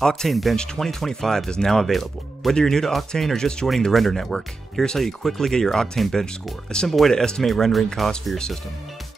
Octane Bench 2025 is now available. Whether you're new to Octane or just joining the render network, here's how you quickly get your Octane Bench score, a simple way to estimate rendering costs for your system.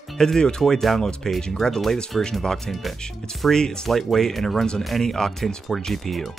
Head to the Otoy downloads page and grab the latest version of Octane Bench. It's free, it's lightweight, and it runs on any Octane supported GPU.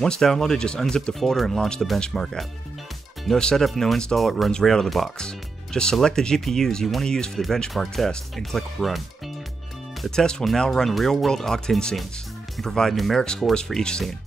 Once downloaded, just unzip the folder and launch the Benchmark app. No setup, no install, it runs right out of the box. Just select the GPUs you want to use for the benchmark test and click Run. The test will now run real world Octane scenes and provide numeric scores for each scene.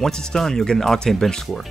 Once it's done, you'll get an Octane bench score.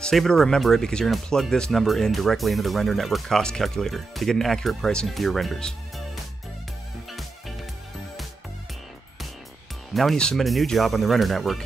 Save it or remember it because you're going to plug this number in directly into the Render Network cost calculator to get an accurate pricing for your renders. Now when you submit a new job on the Render Network,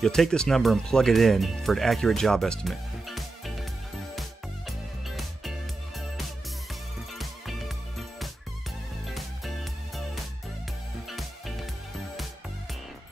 you'll take this number and plug it in for an accurate job estimate.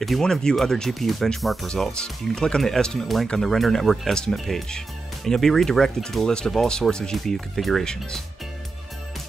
If you want to view other GPU benchmark results, you can click on the estimate link on the Render Network estimate page, and you'll be redirected to the list of all sorts of GPU configurations.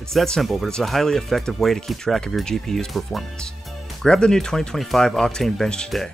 It's that simple, but it's a highly effective way to keep track of your GPU's performance. Grab the new 2025 Octane Bench today